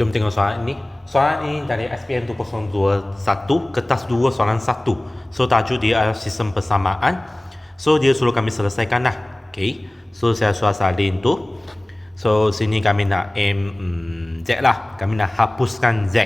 Jom tengok soalan ini. Soalan ini dari SPM 2021, kertas 2, soalan 1. So, tajuk dia adalah sistem persamaan. So, dia suruh kami selesaikan lah. Okay. So, saya suruh salin tu. So, sini kami nak M hmm, Z lah. Kami nak hapuskan Z.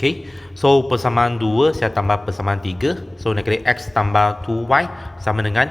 Okay. So, persamaan 2, saya tambah persamaan 3. So, negeri X tambah 2Y sama dengan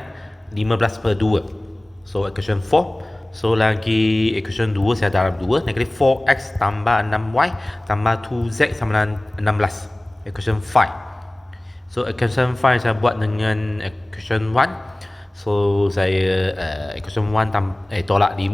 15 per 2. So, equation 4. So lagi equation 2 saya dalam 2 Negatif 4x tambah 6y Tambah 2z sama dengan 16 Equation 5 So equation 5 saya buat dengan equation 1 So saya uh, equation 1 tam, eh, tolak 5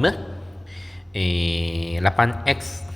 eh, 8x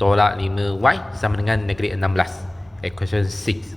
tolak 5y sama dengan negatif 16 Equation 6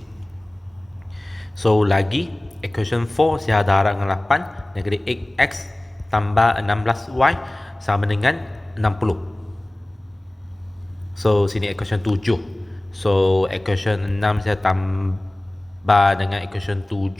So lagi equation 4 saya darab dengan 8 Negatif 8x tambah 16y sama dengan 60 so sini equation 7 so equation 6 saya tambah dengan equation 7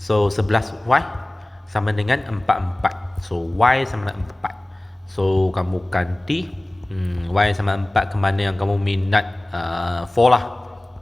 so 11y sama dengan 44 so y sama dengan 4 so kamu ganti hmm, y sama 4 ke mana yang kamu minat uh, 4 lah.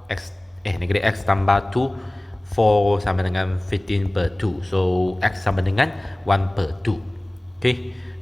X eh negatif x tambah 2 4 sama dengan 15 per 2 so x sama dengan 1 per 2 ok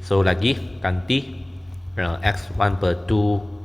so lagi ganti uh, x 1 per 2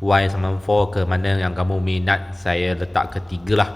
y sama 4 ke mana yang kamu minat saya letak ketiga lah.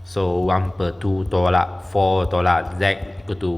So 1 per 2 tolak 4 tolak z equal to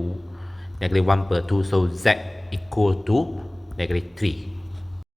negative 1 per 2 so z equal to negative 3